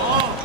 Oh!